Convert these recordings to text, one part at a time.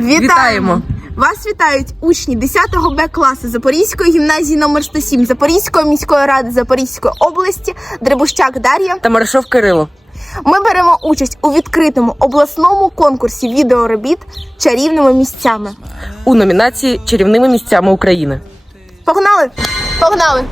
Вітаємо! Вас вітають учні 10 Б класу Запорізької гімназії номер 107 Запорізької міської ради Запорізької області Дребущак Дар'я. Та Маршов Кирило. Ми беремо участь у відкритому обласному конкурсі відеоробіт чарівними місцями. у номінації Чарівними місцями України. Погнали! Погнали!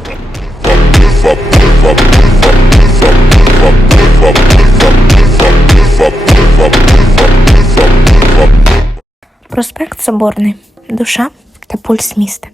Проспект Соборний, душа та пульс міста.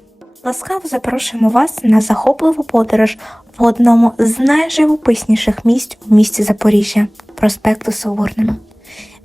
Ласкаво запрошуємо вас на захопливу подорож в одному з найживописніших місць у місті Запоріжжя проспекту Соборному.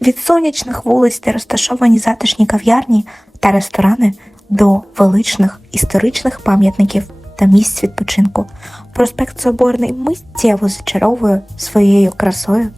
Від сонячних вулиць, де розташовані затишні кав'ярні та ресторани, до величних історичних пам'ятників та місць відпочинку. Проспект Соборний миттєво зачаровує своєю красою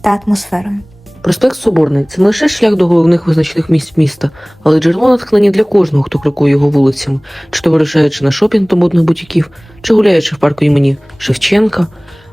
та атмосферою. Проспект Соборний це не лише шлях до головних визначних місць міста, але й джерело натхнення для кожного, хто крокує його вулицями, чи то вирушаючи на шопінг до модних бутіків, чи гуляючи в парку імені Шевченка,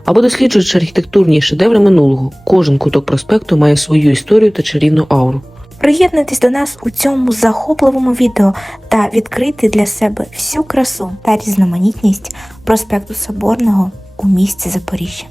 або досліджуючи архітектурні шедеври минулого. Кожен куток проспекту має свою історію та чарівну ауру. Приєднуйтесь до нас у цьому захопливому відео та відкрийте для себе всю красу та різноманітність проспекту Соборного у місті Запоріжжя.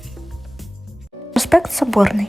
Проспект Соборний.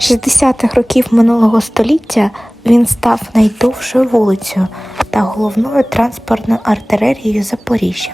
60-х років минулого століття він став найдовшою вулицею та головною транспортною артерерією Запоріжжя.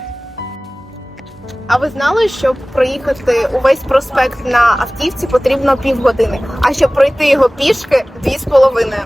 А ви знали, щоб проїхати увесь проспект на автівці потрібно півгодини, а щоб пройти його пішки дві з половиною.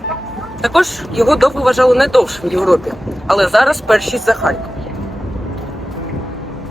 Також його довго вважали найдовшим в Європі, але зараз першість за Харків.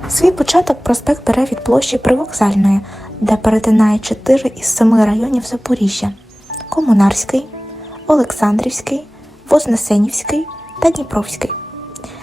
Свій початок проспект бере від площі Привокзальної, де перетинає 4 із 7 районів Запоріжжя: Комунарський, Олександрівський, Вознесенівський та Дніпровський.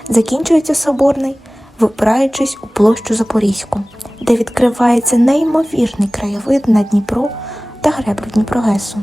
Закінчується Соборний, випираючись у площу Запорізьку, де відкривається неймовірний краєвид на Дніпро та греблю Дніпрогесу.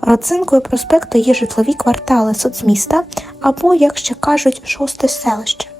Родзинкою проспекту є житлові квартали соцміста або, як ще кажуть, шосте селище.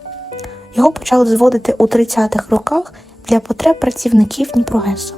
Його почали зводити у 30-х роках для потреб працівників Дніпрогесу.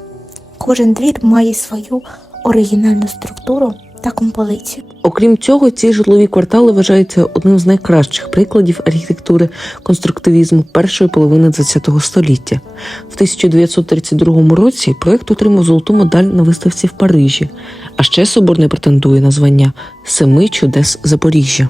Кожен двір має свою оригінальну структуру та композицію. Окрім цього, ці житлові квартали вважаються одним з найкращих прикладів архітектури конструктивізму першої половини ХХ століття. В 1932 році проект отримав золоту медаль на виставці в Парижі, а ще Соборний претендує на звання Семи чудес Запоріжжя.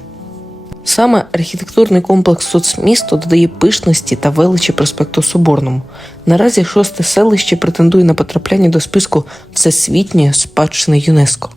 Саме архітектурний комплекс соцмісто додає пишності та величі проспекту Соборному. Наразі шосте селище претендує на потрапляння до списку Всесвітньої спадщини ЮНЕСКО.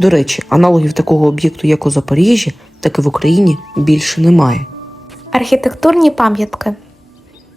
До речі, аналогів такого об'єкту, як у Запоріжжі, так і в Україні більше немає. Архітектурні пам'ятки.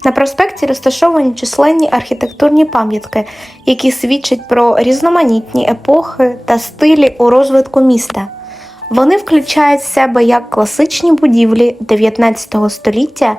На проспекті розташовані численні архітектурні пам'ятки, які свідчать про різноманітні епохи та стилі у розвитку міста. Вони включають в себе як класичні будівлі 19 століття,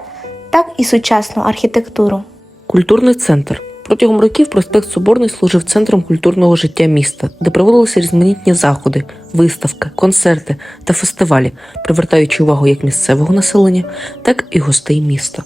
так і сучасну архітектуру. Культурний центр. Протягом років проспект Соборний служив центром культурного життя міста, де проводилися різноманітні заходи, виставки, концерти та фестивалі, привертаючи увагу як місцевого населення, так і гостей міста.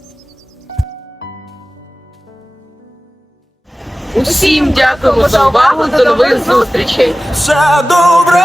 Усім дякуємо за увагу. До нових зустрічей. Все добре,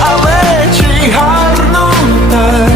але чи гарно так,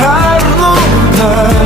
гарно так,